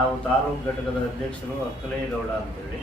ನಾವು ತಾಲೂಕು ಘಟಕದ ಅಧ್ಯಕ್ಷರು ಅಕ್ಕಲೇಗೌಡ ಅಂತೇಳಿ.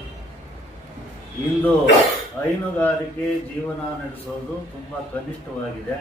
ಇಂದು ಹೈನುಗಾರಿಕೆ ಜೀವನ ನಡೆಸೋದು ತುಂಬ ಕನಿಷ್ಠವಾಗಿದೆ.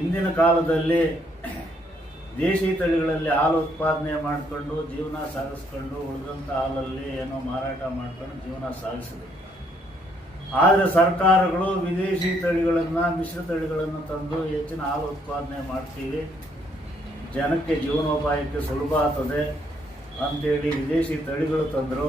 ಇಂದಿನ ಕಾಲದಲ್ಲಿ ದೇಶಿ ತಳಿಗಳಲ್ಲಿ ಹಾಲು ಉತ್ಪಾದನೆ ಮಾಡಿಕೊಂಡು, ಜೀವನ ಸಾಗಿಸ್ಕೊಂಡು ಉಳಿದಂಥ ಹಾಲಲ್ಲಿ ಏನೋ ಮಾರಾಟ ಮಾಡ್ಕೊಂಡು ಜೀವನ ಸಾಗಿಸಿದೆ ಆದರೆ ಸರ್ಕಾರಗಳು ವಿದೇಶಿ ತಳಿಗಳನ್ನು, ಮಿಶ್ರ ತಳಿಗಳನ್ನು ತಂದು ಹೆಚ್ಚಿನ ಹಾಲು ಉತ್ಪಾದನೆ ಮಾಡ್ತೀವಿ. ಜನಕ್ಕೆ ಜೀವನೋಪಾಯಕ್ಕೆ ಸುಲಭ ಆಗ್ತದೆ. ಅಂತೇಳಿ ವಿದೇಶಿ ತಳಿಗಳು ತಂದರು,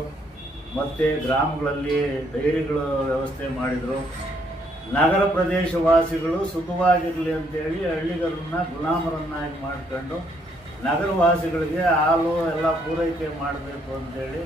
ಮತ್ತು ಗ್ರಾಮಗಳಲ್ಲಿ ಡೈರಿಗಳು ವ್ಯವಸ್ಥೆ ಮಾಡಿದರು. ನಗರ ಪ್ರದೇಶವಾಸಿಗಳು ಸುಖವಾಗಿರಲಿ ಅಂತೇಳಿ ಹಳ್ಳಿಗರನ್ನ ಗುಲಾಮರನ್ನಾಗಿ ಮಾಡ್ಕೊಂಡು ನಗರವಾಸಿಗಳಿಗೆ ಹಾಲು ಎಲ್ಲ ಪೂರೈಕೆ ಮಾಡಬೇಕು ಅಂತೇಳಿ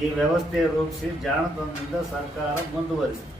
ಈ ವ್ಯವಸ್ಥೆ ರೂಪಿಸಿ ಜಾಣತನದಿಂದ ಸರ್ಕಾರ ಮುಂದುವರಿಸಿತು.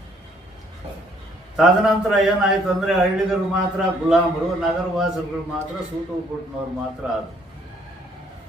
ತದನಂತರ ಏನಾಯ್ತು ಅಂದ್ರೆ ಹಳ್ಳಿಗರು ಮಾತ್ರ ಗುಲಾಮರು, ನಗರವಾಸಿಗಳು ಮಾತ್ರ ಸೂಟು ಕೊಟ್ಟನವ್ರು ಮಾತ್ರ ಆದ್ರು.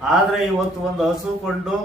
ಆದ್ರೆ ಇವತ್ತು ಒಂದು ಹಸು ಕೊಂಡು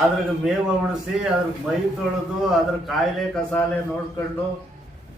ಅದ್ರಿಗೆ ಮೇವು ಉಣಿಸಿ ಅದ್ರ ಮೈ ತೊಳೆದು ಅದ್ರ ಕಾಯಿಲೆ, ಕಸಾಲೆ ನೋಡ್ಕೊಂಡು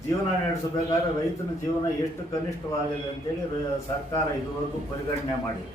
ಜೀವನ ನಡೆಸಬೇಕಾದ್ರೆ ರೈತನ ಜೀವನ ಎಷ್ಟು ಕನಿಷ್ಠವಾಗಿದೆ ಅಂತೇಳಿ ಸರ್ಕಾರ ಇದುವರೆಗೂ ಪರಿಗಣನೆ ಮಾಡಿದೆ.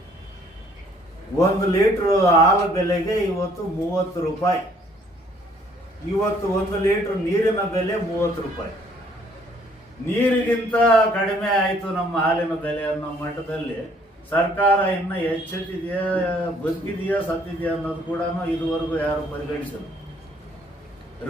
ಒಂದು ಲೀಟ್ರ್ ಹಾಲು ಬೆಲೆಗೆ ಇವತ್ತು ಮೂವತ್ತು ರೂಪಾಯಿ. ಇವತ್ತು ಒಂದು ಲೀಟ್ರ್ ನೀರಿನ ಬೆಲೆ ಮೂವತ್ತು ರೂಪಾಯಿ. ನೀರಿಗಿಂತ ಕಡಿಮೆ ಆಯಿತು ನಮ್ಮ ಹಾಲಿನ ಬೆಲೆ ಅನ್ನೋ ಮಟ್ಟದಲ್ಲಿ ಸರ್ಕಾರ ಇನ್ನು ಎಚ್ಚೆತ್ತಿದೆಯಾ, ಬದುಕಿದೆಯಾ, ಸತ್ತಿದೆಯಾ ಅನ್ನೋದು ಕೂಡ ಇದುವರೆಗೂ ಯಾರು ಪರಿಗಣಿಸಿಲ್ಲ.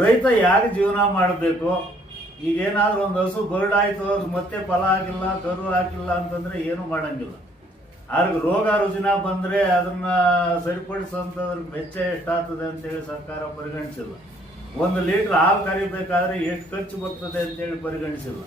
ರೈತ ಯಾರು ಜೀವನ ಮಾಡಬೇಕು? ಈಗೇನಾದ್ರೂ ಒಂದು ಹಸು ಬರ್ಡ್ ಆಯ್ತು ಅದು ಮತ್ತೆ ಫಲ ಆಗಿಲ್ಲ, ಕರು ಹಾಕಿಲ್ಲ ಅಂತಂದ್ರೆ ಏನು ಮಾಡಂಗಿಲ್ಲ. ಅವ್ರಿಗೆ ರೋಗ ರುಜಿನ ಬಂದ್ರೆ ಅದನ್ನ ಸರಿಪಡಿಸುವಂತ ಮೆಚ್ಚ ಎಷ್ಟಾಗ್ತದೆ ಅಂತೇಳಿ ಸರ್ಕಾರ ಪರಿಗಣಿಸಿಲ್ಲ. ಒಂದು ಲೀಟರ್ ಹಾಲು ಕರಿಬೇಕಾದ್ರೆ ಎಷ್ಟು ಖರ್ಚು ಬರ್ತದೆ ಅಂತೇಳಿ ಪರಿಗಣಿಸಿಲ್ಲ.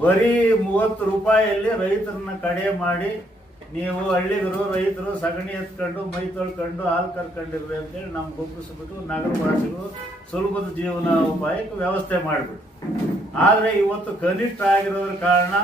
ಬರೀ ಮೂವತ್ತು ರೂಪಾಯಿಯಲ್ಲಿ ರೈತರನ್ನ ಕಡೆ ಮಾಡಿ ನೀವು ಹಳ್ಳಿಗರು, ರೈತರು ಸಗಣಿ ಎತ್ಕೊಂಡು, ಮೈ ತೊಳ್ಕೊಂಡು, ಹಾಲು ಕರ್ಕೊಂಡಿರ್ರಿ ಅಂತೇಳಿ ನಮ್ಗೆ ಒಪ್ಪಿಸ್ಬಿಟ್ಟು ನಗರವಾಸಿಗಳು ಸುಲಭದ ಜೀವನ ಉಪಾಯಕ್ಕೆ ವ್ಯವಸ್ಥೆ ಮಾಡಿಬಿಟ್ಟು ಆದರೆ ಇವತ್ತು ಕನಿಷ್ಠ ಆಗಿರೋದ್ರ ಕಾರಣ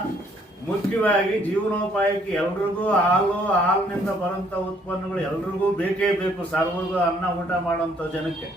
ಮುಖ್ಯವಾಗಿ ಜೀವನೋಪಾಯಕ್ಕೆ ಎಲ್ರಿಗೂ ಹಾಲು, ಹಾಲಿನಿಂದ ಬರೋಂಥ ಉತ್ಪನ್ನಗಳು ಎಲ್ರಿಗೂ ಬೇಕೇ ಬೇಕು ಸರ್ವರಿಗೂ ಅನ್ನ, ಊಟ ಮಾಡುವಂಥ ಜನಕ್ಕೆ.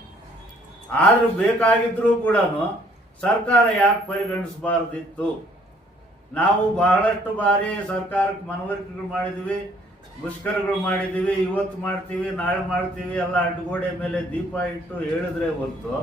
ಆದರೂ ಬೇಕಾಗಿದ್ರೂ ಕೂಡ ಸರ್ಕಾರ ಯಾಕೆ ಪರಿಗಣಿಸಬಾರ್ದಿತ್ತು? ನಾವು ಬಹಳಷ್ಟು ಬಾರಿ ಸರ್ಕಾರಕ್ಕೆ ಮನವರಿಕೆಗಳು ಮಾಡಿದ್ವಿ ಮುಷ್ಕರಗಳು ಮಾಡಿದ್ದೀವಿ, ಇವತ್ತು ಮಾಡ್ತೀವಿ, ನಾಳೆ ಮಾಡ್ತೀವಿ, ಎಲ್ಲ ಅಡ್ಡಗೋಡೆ ಮೇಲೆ ದೀಪ ಇಟ್ಟು ಹೇಳಿದ್ರೆ ಹೊರತು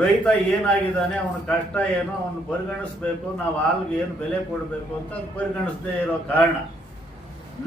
ರೈತ ಏನಾಗಿದ್ದಾನೆ, ಅವನ ಕಷ್ಟ ಏನು, ಅವನು ಪರಿಗಣಿಸ್ಬೇಕು, ನಾವು ಹಾಲ್ಗೆ ಏನು ಬೆಲೆ ಕೊಡಬೇಕು ಅಂತ ಪರಿಗಣಿಸದೇ ಇರೋ ಕಾರಣ.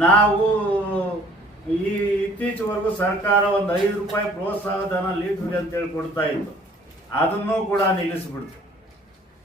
ನಾವು ಈ ಇತ್ತೀಚೆವರೆಗೂ ಸರ್ಕಾರ ಒಂದು ಐದು ರೂಪಾಯಿ ಪ್ರೋತ್ಸಾಹ ಧನ ಅಂತ ಅಂತೇಳಿ ಕೊಡ್ತಾ ಇತ್ತು. ಅದನ್ನೂ ಕೂಡ ನಿಲ್ಲಿಸ್ಬಿಡ್ತು.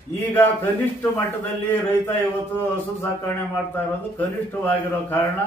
ಈಗ ಕನಿಷ್ಠ ಮಟ್ಟದಲ್ಲಿ ರೈತ ಇವತ್ತು ಹಸು ಸಾಕಣೆ ಮಾಡ್ತಾ ಇರೋದು ಕನಿಷ್ಠವಾಗಿರೋ ಕಾರಣ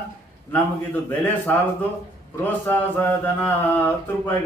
ನಮಗಿದು ಬೆಲೆ ಸಾಲದು ಪ್ರೋತ್ಸಾಹ ಧನ ಹತ್ತು ರೂಪಾಯಿ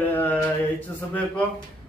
ಹೆಚ್ಚಿಸಬೇಕು,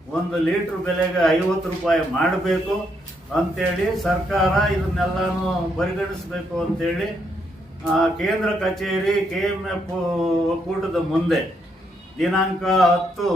ಒಂದು ಲೀಟರ್ ಬೆಲೆಗೆ ಐವತ್ತು ರೂಪಾಯಿ ಮಾಡಬೇಕು ಅಂತೇಳಿ ಸರ್ಕಾರ ಇದನ್ನೆಲ್ಲಾನು ಪರಿಗಣಿಸಬೇಕು ಅಂತೇಳಿ ಕೇಂದ್ರ ಕಚೇರಿ ಕೆ ಎಂ ಎಫ್ ಒಕ್ಕೂಟದ ಮುಂದೆ ದಿನಾಂಕ ಹತ್ತು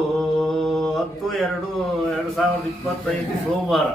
ಹತ್ತು ಎರಡು ಎರಡು ಸಾವಿರದ ಇಪ್ಪತ್ತೈದು ಸೋಮವಾರ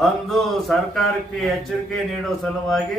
ಅಂದು ಸರ್ಕಾರಕ್ಕೆ ಎಚ್ಚರಿಕೆ ನೀಡೋ ಸಲುವಾಗಿ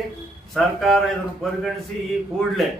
ಸರ್ಕಾರ ಇದನ್ನು ಪರಿಗಣಿಸಿ ಈ ಕೂಡಲೇ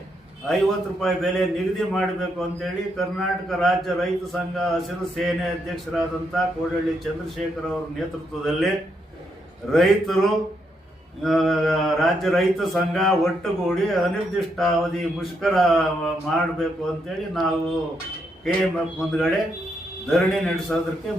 ಐವತ್ತು ರೂಪಾಯಿ ಬೆಲೆ ನಿಗದಿ ಮಾಡಬೇಕು ಅಂತೇಳಿ ಕರ್ನಾಟಕ ರಾಜ್ಯ ರೈತ ಸಂಘ ಹಸಿರು ಸೇನೆ ಅಧ್ಯಕ್ಷರಾದಂಥ ಕೋಡಳ್ಳಿ ಚಂದ್ರಶೇಖರ್ ಅವರ ನೇತೃತ್ವದಲ್ಲಿ ರೈತರು ರಾಜ್ಯ ರೈತ ಸಂಘ ಒಟ್ಟುಗೂಡಿ ಅನಿರ್ದಿಷ್ಟಾವಧಿ ಮುಷ್ಕರ ಮಾಡಬೇಕು ಅಂತೇಳಿ ನಾವು ಕೆ ಎಂ ಎಫ್ ಮುಂದ್ಗಡೆ ಧರಣಿ ನಡೆಸೋದಕ್ಕೆ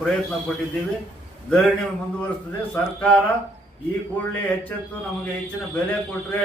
ಪ್ರಯತ್ನ ಪಟ್ಟಿದ್ದೀವಿ. ಧರಣಿ ಮುಂದುವರಿಸ್ತದೆ. ಸರ್ಕಾರ ಈ ಕೂಡಲೇ ಎಚ್ಚೆತ್ತು ನಮಗೆ ಹೆಚ್ಚಿನ ಬೆಲೆ ಕೊಟ್ಟರೆ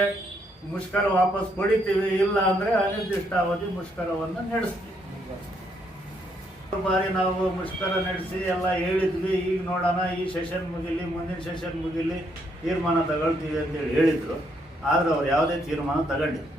ಮುಷ್ಕರ ವಾಪಸ್ ಪಡಿತೀವಿ ಇಲ್ಲ ಅಂದ್ರೆ ಅನಿರ್ದಿಷ್ಟಾವಧಿ ಮುಷ್ಕರವನ್ನು ನಡೆಸ್ತೀವಿ. ಬಾರಿ ನಾವು ಮುಷ್ಕರ ನಡೆಸಿ ಎಲ್ಲ ಹೇಳಿದ್ವಿ. ಈಗ ನೋಡೋಣ ಈ ಸೆಷನ್ ಮುಗಿಲಿ ಮುಂದಿನ ಸೆಷನ್ ಮುಗಿಲಿ ತೀರ್ಮಾನ ತಗೊಳ್ತೀವಿ ಅಂತೇಳಿ ಹೇಳಿದ್ರು. ಆದ್ರೆ ಅವ್ರು ಯಾವುದೇ ತೀರ್ಮಾನ ತಗೊಂಡಿಲ್ಲ.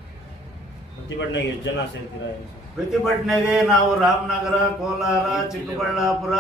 ಪ್ರತಿಭಟನೆಗೆ ಎಷ್ಟು ಜನ ಸೇರ್ತೀರಾ ಪ್ರತಿಭಟನೆಗೆ ನಾವು ರಾಮನಗರ ಕೋಲಾರ ಚಿಕ್ಕಬಳ್ಳಾಪುರ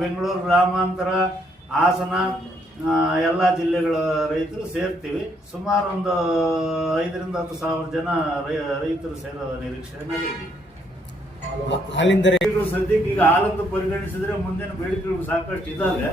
ಬೆಂಗಳೂರು ಗ್ರಾಮಾಂತರ ಹಾಸನ ಎಲ್ಲ ಜಿಲ್ಲೆಗಳ ರೈತರು ಸೇರ್ತೀವಿ. ಸುಮಾರು ಒಂದು ಐದರಿಂದ ಹತ್ತು ಸಾವಿರ ಜನ ರೈತರು ಸೇರೋ ನಿರೀಕ್ಷೆ ಸದ್ಯಕ್ಕೆ ಈಗ ಹಾಲಂತ ಪರಿಗಣಿಸಿದ್ರೆ ಮುಂದಿನ ಬೇಡಿಕೆಗಳು ಸಾಕಷ್ಟು ಇದ್ದಾವೆ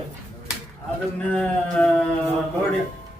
ಅದನ್ನ ನೋಡಿ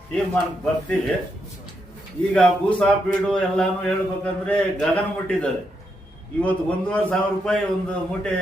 ತೀರ್ಮಾನಕ್ಕೆ ಬರ್ತೀವಿ. ಈಗ ಭೂಸಾ ಪೀಡು ಎಲ್ಲಾನು ಹೇಳ್ಬೇಕಂದ್ರೆ ಗಗನ ಮುಟ್ಟಿದ್ದಾರೆ ಇವತ್ತು ಒಂದೂವರೆ ಸಾವಿರ ರೂಪಾಯಿ ಒಂದು ಮೂಟೆ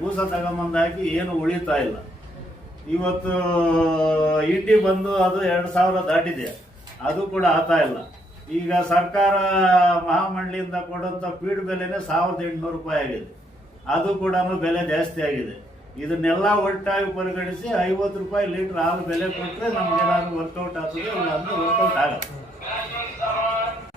ಭೂಸಾ ತಗೊಂಬಂದು ಹಾಕಿ ಏನು ಉಳಿತಾ ಇಲ್ಲ. ಇವತ್ತು ಇಡಿ ಬಂದು ಅದು ಎರಡು ಸಾವಿರ ದಾಟಿದೆ. ಅದು ಕೂಡ ಆಗ್ತಾ ಇಲ್ಲ. ಈಗ ಸರ್ಕಾರ ಮಹಾಮಂಡಳಿಯಿಂದ ಕೊಡುವಂಥ ಫೀಡ್ ಬೆಲೆನೇ ಸಾವಿರದ ಎಂಟುನೂರು ರೂಪಾಯಿ ಆಗಿದೆ. ಅದು ಕೂಡ ಬೆಲೆ ಜಾಸ್ತಿ ಆಗಿದೆ. ಇದನ್ನೆಲ್ಲ ಒಟ್ಟಾಗಿ ಪರಿಗಣಿಸಿ ಐವತ್ತು ರೂಪಾಯಿ ಲೀಟರ್ ಹಾಲು ಬೆಲೆ ಕೊಟ್ಟರೆ ನಮಗೇನಾದ್ರು ವರ್ಕೌಟ್ ಆಗ್ತದೆ ಇಲ್ಲ ಅಂದ್ರೆ ವರ್ಕೌಟ್ ಆಗಲ್ಲ.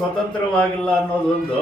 ಸ್ವತಂತ್ರವಾಗಿಲ್ಲ ಅನ್ನೋದೊಂದು.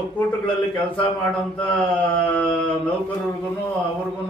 ಒಕ್ಕೂಟಗಳಲ್ಲಿ ಕೆಲಸ ಮಾಡೋಂಥ ನೌಕರರಿಗೂ ಅವ್ರಿಗೂ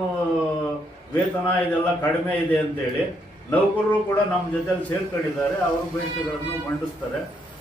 ವೇತನ ಇದೆಲ್ಲ ಕಡಿಮೆ ಇದೆ ಅಂತೇಳಿ ನೌಕರರು ಕೂಡ ನಮ್ಮ ಜೊತೆಲಿ ಸೇರ್ಕೊಂಡಿದ್ದಾರೆ. ಅವ್ರ ಬೇಡಿಕೆಗಳನ್ನು ಮಂಡಿಸ್ತಾರೆ.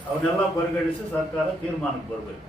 ಅವನ್ನೆಲ್ಲ ಪರಿಗಣಿಸಿ ಸರ್ಕಾರ ತೀರ್ಮಾನಕ್ಕೆ ಬರಬೇಕು.